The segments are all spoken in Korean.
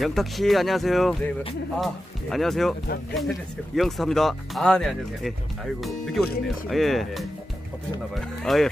영탁 씨 안녕하세요. 네, 뭐, 아, 예. 안녕하세요. 안녕하세요. 영스타입니다. 아, 네, 안녕하세요. 예. 아이고, 늦게 오셨네요. 아, 예. 네, 바쁘셨나 봐요. 아 예.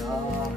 아.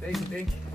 Thank you, thank you.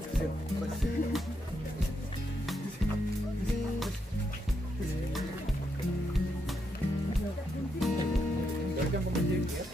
드세요, 드세요. 열개 한번 드릴게요.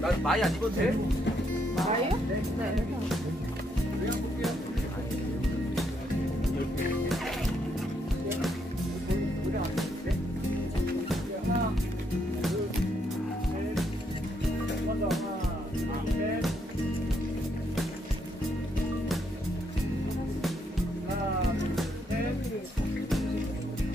나 많이 안 입어도 돼?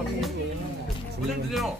오뎅 드세요.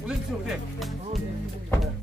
오뎅 드세요, 오뎅.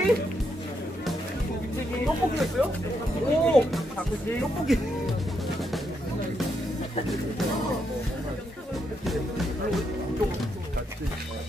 떡볶이? 떡볶이가 있어요? 오, 떡볶이. 아, 아 이거 다 같이 나와.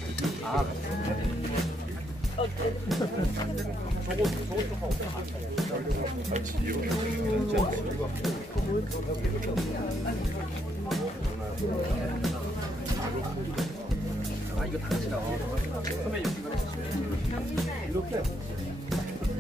선배님 여기 이거 해주시면 이렇게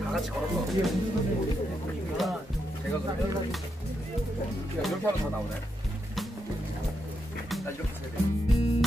다 같이 걸어서 제가 그러면 이렇게 하면 다 나오나요? 나 이렇게 써야 돼.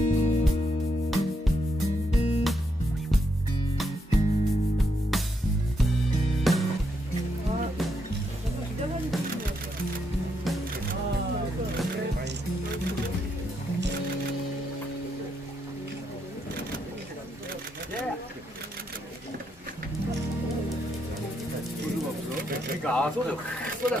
그러니까 아 소주 소주.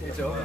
그렇죠.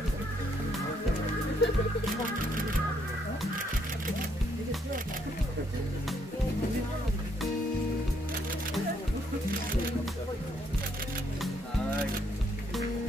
아이고.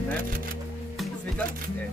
네. 됐습니까? 네.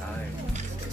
아이고.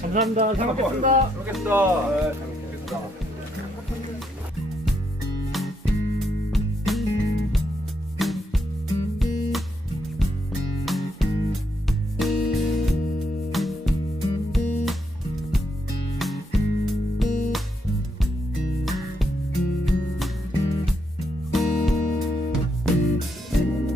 감사합니다. 잘 먹겠습니다. 잘 먹겠습니다. 네, 잘 먹겠습니다.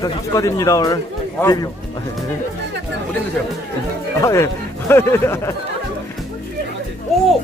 다음 축하드립니다 오늘 데뷔. 오뎅 드세요. 아 예. 오!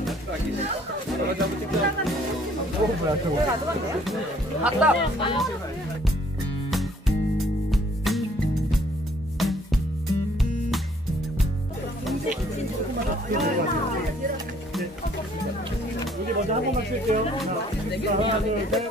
여기 먼저 한 번만. 하나, 하나, 둘, 셋.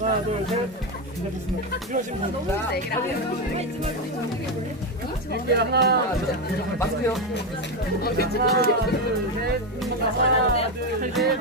하나, 둘, 셋. 마스크요. 하나, 둘, 셋.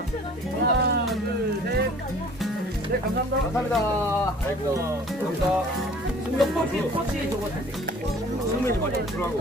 하나, 둘, 셋. 네, 감사합니다. 감사합니다. 아이고, 감사합니다. 몇 번째 코치 저거 숨을 좀 빨리 들어가고.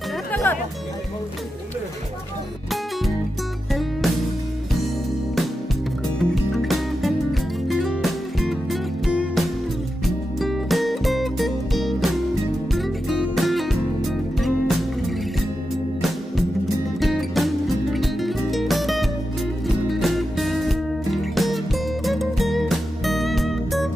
박수!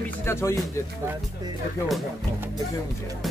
작곡가님이시자 저희 이제 대표 형, 대표 형이세요.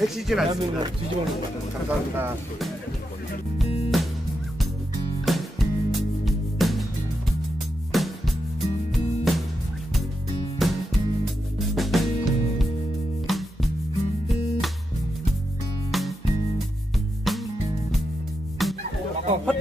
해치진 않습니다. 뒤집어 놓는 감사합니다.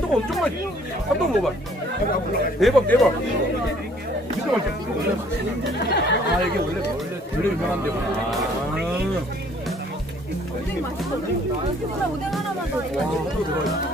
아, 핫도그 엄청 맛있어. 핫도그 먹어봐. 대박, 대박. 진짜 맛있어. 아, 이게 원래, 원래, 원래 유명한 데구나. 진짜 오뎅 하나만 더. 와, 핫도그 대박이다.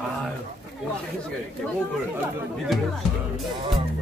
아 유, 혜지가 이렇게 호흡을 미드를 해주시네.